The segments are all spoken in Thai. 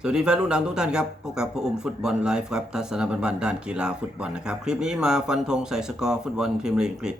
สวัสดีแฟนลูกหนังทุกท่านครับพบกับพระอมฟุตบอลไลฟ์ครับทัศนบันๆด้านกีฬาฟุตบอลนะครับ คลิปนี้มาฟันธงใส่สกอร์ฟุตบอลพรีเมียร์ลีกอังกฤษ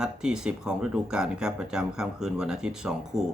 นัดที่ 10 ของฤดูกาลนะครับ ประจำค่ำคืนวันอาทิตย์ 2 คู่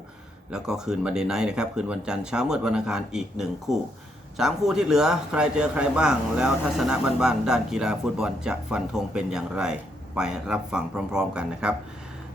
แล้วก็คืนวันเดย์ไนท์นะครับคืนวันจันทร์เช้ามืดวันอังคารอีก 1 คู่ 3 คู่ที่เหลือใครเจอใครบ้าง แล้วทัศนบ้านด้านกีฬาฟุตบอลจะฟันธงเป็นอย่างไร ไปรับฟังพร้อม ๆ กันนะครับ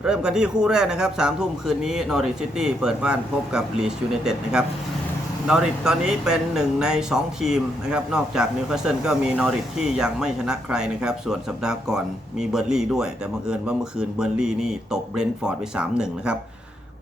เริ่มกันที่คู่แรกนะครับ3ทุ่มคืนนี้นอริ c ซิตี้เปิดบ้านพบกับลีสยู n นเต็ดนะครับ นอริทตอนนี้เป็นหนึ่งใน 2 ทีมนะครับ นอกจากนิวคาสเซิลก็มีนอริทที่ยังไม่ชนะใครนะครับ ส่วนสัปดาห์ก่อนมีเบอร์ลี่ด้วย แต่บังเอิญว่าเมื่อคืนเบอร์ลี่นี่ตกเบรนท์ฟอร์ดไป 3-1 นะครับ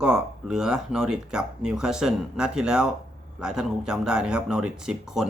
ก็เหลือนอริทกับนิวคาสเซิลนัดที่แล้วหลายท่านคงจำได้นะครับนอริท10 คน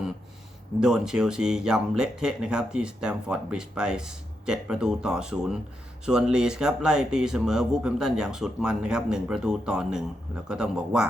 โดนเชลซียำเละเทะนะครับ ที่สแตมฟอร์ดบริดจ์ไป 7 ประตูต่อ 0 ส่วนลีสครับไล่ตีเสมอวูฟแฮมตันอย่างสุดมันนะครับ1ประตูต่อ 1 แล้วก็ต้องบอกว่า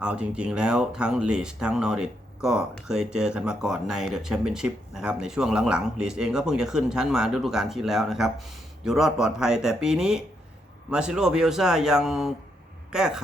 เอาจริงๆแล้วทั้งลีสทั้งนอริทก็เคยเจอกันมาก่อนในเดอะแชมเปี้ยนชิพนะครับในช่วงหลังๆลีสเองก็เพิ่งจะขึ้นชั้นมาฤดูกาลที่แล้วนะครับ อยู่รอดปลอดภัยแต่ปีนี้มาซิโลเบิโอซายังแก้ไข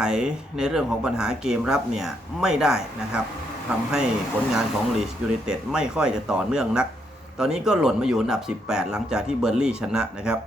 ในเรื่องของปัญหาเกมรับเนี่ยไม่ได้นะครับทำให้ผลงานของลีสยูไนเต็ดไม่ค่อยจะต่อเนื่องนัก ตอนนี้ก็หล่นมาอยู่อันดับ 18 หลังจากที่เบอร์ลี่ชนะนะครับ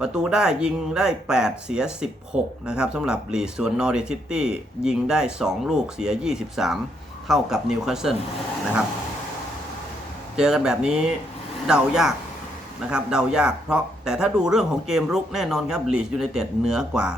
ประตูได้ยิงได้ 8 เสีย 16 นะครับสำหรับลีส่วนนอริซิตี้ยิงได้ 2 ลูกเสีย 23 เท่ากับนิวคาสเซิลนะครับ เจอกันแบบนี้เดายากนะครับเดายากเพราะแต่ถ้าดูเรื่องของเกมรุกแน่นอนครับลีดยูไนเต็ดเหนือกว่า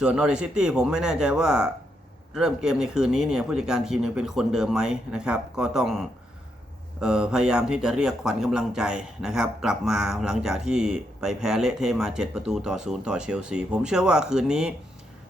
ส่วนนอริซิตี้ผมไม่แน่ใจว่าเริ่มเกมในคืนนี้เนี่ยผู้จัดการทีมยังเป็นคนเดิมไหมนะครับ ก็ต้อง พยายามที่จะเรียกขวัญกำลังใจนะครับ กลับมาหลังจากที่ไปแพ้เละเทมา 7 ประตูต่อ0ต่อเชลซี ผมเชื่อว่าคืนนี้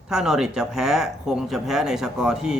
ถ้านอริทจะแพ้คงจะแพ้ในสกอร์ที่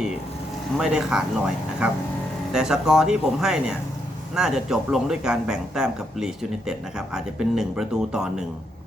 ไม่ได้ขาดลอยนะครับ แต่สกอร์ที่ผมให้เนี่ย น่าจะจบลงด้วยการแบ่งแต้มกับลีสยูไนเต็ดนะครับ อาจจะเป็น 1 ประตูต่อ 1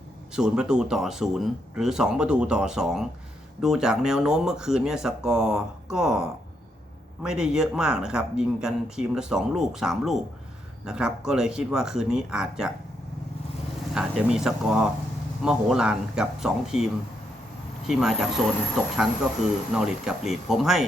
0 ประตูต่อ 0 หรือ 2 ประตูต่อ 2 ดูจากแนวโน้มเมื่อคืนเนี่ยสกอร์ก็ ไม่ได้เยอะมากนะครับ ยิงกันทีมละสองลูก 3 ลูกนะครับ ก็เลยคิดว่าคืนนี้อาจจะอาจจะมีสกอร์มโหฬารกับ 2 ทีมที่มาจากโซนตกชั้นก็คือนอริทกับลีดผมให้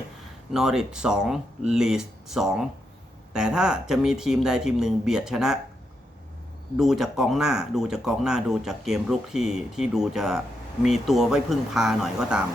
นอริท2ลีด2แต่ถ้าจะมีทีมใดทีมหนึ่งเบียดชนะ ดูจากกองหน้า ดูจากกองหน้าดูจากเกมรุกที่ที่ดูจะมีตัวไว้พึ่งพาหน่อยก็ตาม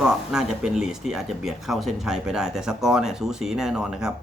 ก็น่าจะเป็นลีสที่อาจจะเบียดเข้าเส้นชัยไปได้ แต่สกอร์เนี่ยสูสีแน่นอนนะครับ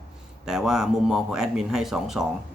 แต่ว่ามุมมองของแอดมินให้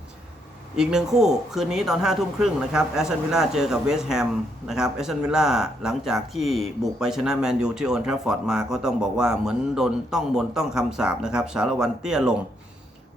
2-2 อีกหนึ่งคู่คืนนี้ตอน5ทุ่มครึ่งนะครับแอสตันวิลล่าเจอกับเวสต์แฮมนะครับแอสตันวิลล่าหลังจากที่บุกไปชนะแมนยูที่โอลทราฟฟอร์ดมาก็ต้องบอกว่าเหมือนโดนต้องบนต้องคำสาปนะครับสารวันเตี้ยลง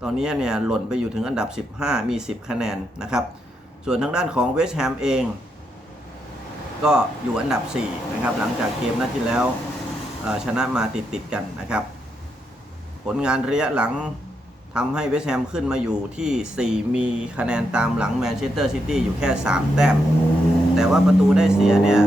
ตอนนี้เนี่ยหล่นไปอยู่ถึงอันดับ 15 มี 10 คะแนนนะครับส่วนทางด้านของเวสต์แฮมเองก็อยู่อันดับ 4 นะครับ หลังจากเกมนัดที่แล้ว ชนะมาติดติดกันนะครับ ผลงานระยะหลังทำให้เวสต์แฮมขึ้นมาอยู่ที่ 4 มีคะแนนตามหลังแมนเชสเตอร์ซิตี้อยู่แค่ 3 แต้ม แต่ว่าประตูได้เสียเนี่ย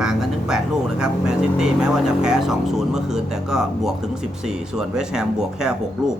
ห่างกันถึง 8 ลูกนะครับแมนซิตี้แม้ว่าจะแพ้ 2-0 เมื่อคืน แต่ก็บวกถึง 14 ส่วนเวสต์แฮมบวกแค่ 6 ลูก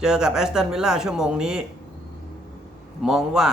เจอกับแอสตันวิลล่าชั่วโมงนี้ มองว่า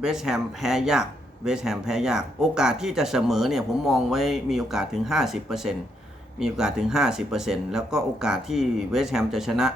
เวสต์แฮมแพ้ยากเวสต์แฮมแพ้ยาก โอกาสที่จะเสมอเนี่ยผมมองไว้มีโอกาสถึง 50% มีโอกาสถึง 50%แล้วก็โอกาสที่เวสต์แฮมจะชนะ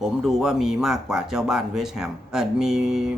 ผมดูว่ามีมากกว่าเจ้าบ้านเวสต์แฮมเออมี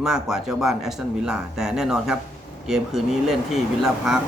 มากกว่าเจ้าบ้านแอสตันวิลล่าแต่แน่นอนครับ เกมคืนนี้เล่นที่วิลล่าพาร์ค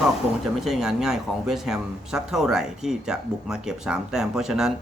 ก็คงจะไม่ใช่งานง่ายของเวสต์แฮมสักเท่าไหร่ที่จะบุกมาเก็บ 3 แต้ม เพราะฉะนั้น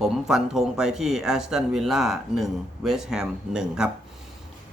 ผมฟันธงไปที่แอสตันวิลล่า1เวสต์แฮม1ครับ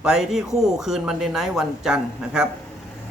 ไปที่คู่คืนมันเดย์ไนท์วันจันทร์นะครับ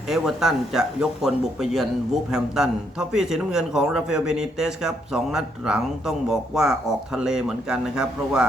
เอเวอร์ตันจะยกพลบุกไปเยือนวูฟแฮมตันท็อฟฟี่สีน้ำเงินของราฟาเอลเบนิเตสครับสองนัดหลังต้องบอกว่าออกทะเลเหมือนกันนะครับ เพราะว่า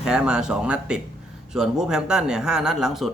แพ้มา 2 นัดติด ส่วนวูฟแฮมตันเนี่ยหนัดหลังสุด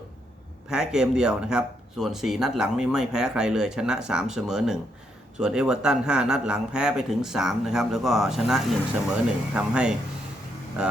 แพ้เกมเดียวนะครับ ส่วน 4 นัดหลังนี่ไม่แพ้ใครเลยชนะ 3 เสมอ 1 ส่วนเอเวอร์ตัน5นัดหลังแพ้ไปถึง 3 นะครับ แล้วก็ชนะ 1 เสมอ 1ทำให้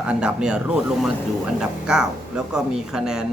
อันดับเนี่ยรูดลงมาอยู่อันดับ 9 แล้วก็มีคะแนน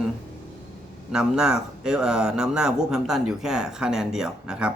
นำหน้าเอ่อนำหน้าวูฟแฮมตันอยู่แค่คะแนนเดียวนะครับ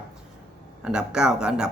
อันดับ 9 กับอันดับ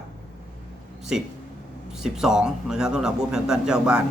10 12 นะครับสำหรับวูฟแฮมตันเจ้าบ้าน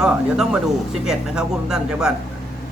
ก็เดี๋ยวต้องมาดู 11 นะครับวูฟแฮมตันเจ้าบ้าน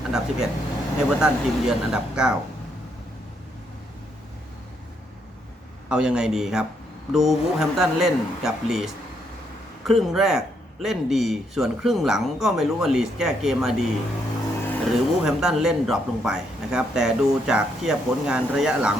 อันดับ 11เอเวอร์ตันทีมเยือนอันดับ 9 เอายังไงดีครับ ดูวูฟแฮมตันเล่นกับลีสครึ่งแรกเล่นดี ส่วนครึ่งหลังก็ไม่รู้ว่าลีสแก้เกมมาดี หรือวูฟแฮมตันเล่นดรอปลงไปนะครับ แต่ดูจากเทียบผลงานระยะหลัง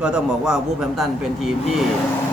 ก็ต้องบอกว่าวูฟแฮมตันเป็นทีมที่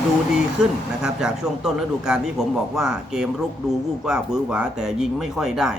ดูดีขึ้นนะครับ จากช่วงต้นฤดูกาลที่ผมบอกว่าเกมรุกดูวูบว่าบบื้อหวาแต่ยิงไม่ค่อยได้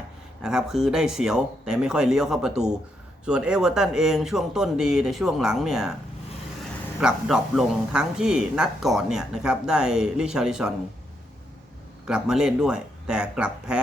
นะครับ คือได้เสียวแต่ไม่ค่อยเลี้ยวเข้าประตู ส่วนเอเวอร์ตันเองช่วงต้นดีแต่ช่วงหลังเนี่ยกลับดรอปลงทั้งที่นัดก่อนเนี่ยนะครับได้ลิชาริซอนกลับมาเล่นด้วย แต่กลับแพ้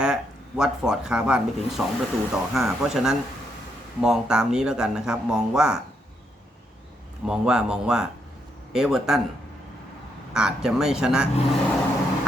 วัตฟอร์ดคาบ้านไปถึง 2 ประตูต่อ 5 เพราะฉะนั้นมองตามนี้แล้วกันนะครับ มองว่า มองว่ามองว่าเอเวอร์ตันอาจจะไม่ชนะ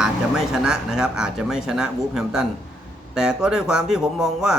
อาจจะไม่ชนะนะครับ อาจจะไม่ชนะบูฟแฮมตันแต่ก็ด้วยความที่ผมมองว่า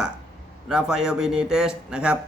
ราฟาเอลเบนิเตสนะครับ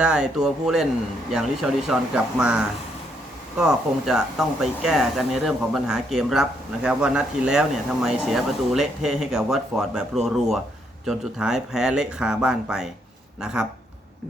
ได้ตัวผู้เล่นอย่างริชาร์ดิซอนกลับมา ก็คงจะต้องไปแก้กันในเรื่องของปัญหาเกมรับนะครับ ว่านัดที่แล้วเนี่ยทำไมเสียประตูเละเทะให้กับวัตฟอร์ดแบบรัวๆ จนสุดท้ายแพ้เละคาบ้านไปนะครับ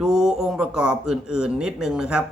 ดูองค์ประกอบอื่นๆ นิดนึงนะครับ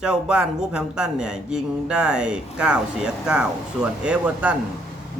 เจ้าบ้านวูฟแฮมตันเนี่ยยิงได้ 9 เสีย 9 ส่วนเอเวอร์ตัน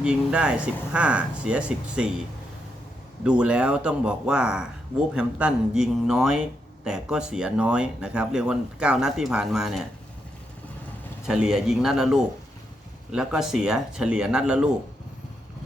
ยิงได้ 15 เสีย 14 ดูแล้วต้องบอกว่าวูฟแฮมตันยิงน้อย แต่ก็เสียน้อยนะครับ เรียกว่า 9 นัดที่ผ่านมาเนี่ย เฉลี่ยยิงนัดละลูก แล้วก็เสียเฉลี่ยนัดละลูก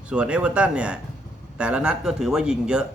ส่วนเอเวอร์ตันเนี่ยแต่ละนัดก็ถือว่ายิงเยอะ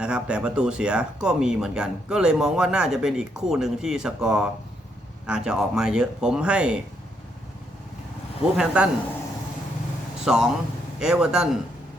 นะครับ แต่ประตูเสียก็มีเหมือนกัน ก็เลยมองว่าน่าจะเป็นอีกคู่หนึ่งที่สกอร์อาจจะออกมาเยอะ ผมให้วูแฮมตัน2เอเวอร์ตัน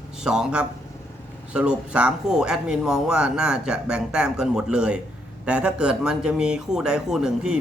2ครับ สรุป 3 คู่แอดมินมองว่าน่าจะแบ่งแต้มกันหมดเลย แต่ถ้าเกิดมันจะมีคู่ใดคู่หนึ่งที่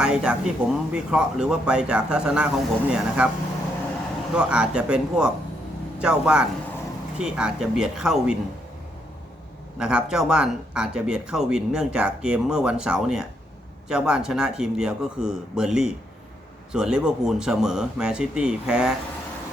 ไปจากที่ผมวิเคราะห์ หรือว่าไปจากทัศนะของผมเนี่ยนะครับ ก็อาจจะเป็นพวกเจ้าบ้านที่อาจจะเบียดเข้าวินนะครับ เจ้าบ้านอาจจะเบียดเข้าวิน เนื่องจากเกมเมื่อวันเสาร์เนี่ย เจ้าบ้านชนะทีมเดียวก็คือเบอร์ลี่ ส่วนลิเวอร์พูลเสมอแมนซิตี้แพ้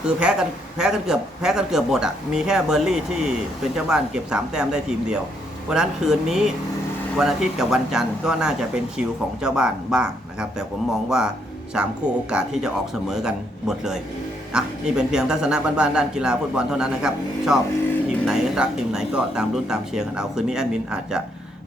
คือแพ้กันแพ้กันเกือบแพ้กันเกือบหมดอะมีแค่เบอร์ลี่ที่เป็นเจ้าบ้านเก็บ 3 แต้มได้ทีมเดียวเพราะฉะนั้นคืนนี้ วันอาทิตย์กับวันจันทร์ก็น่าจะเป็นคิวของเจ้าบ้านบ้างนะครับ แต่ผมมองว่า 3 คู่โอกาสที่จะออกเสมอกันหมดเลยอะนี่เป็นเพียงทัศนะบ้านๆด้านกีฬาฟุตบอลเท่านั้นนะครับ ชอบทีมไหนรักทีมไหนก็ตามรุ่นตามเชียร์กันเอาคืนนี้แอดมินอาจจะ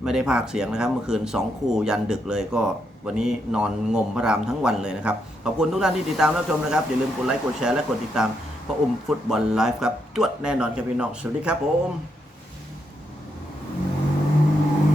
ไม่ได้พากเสียงนะครับ เมื่อคืน 2 คู่ยันดึกเลยก็วันนี้นอนงมพระรามทั้งวันเลยนะครับ ขอบคุณทุกท่านที่ติดตามรับชมนะครับ อย่าลืมกดไลค์กดแชร์และกดติดตามพระอุ้มฟุตบอลไลฟ์ครับจวดแน่นอนครับพี่น้องสวัสดีครับผม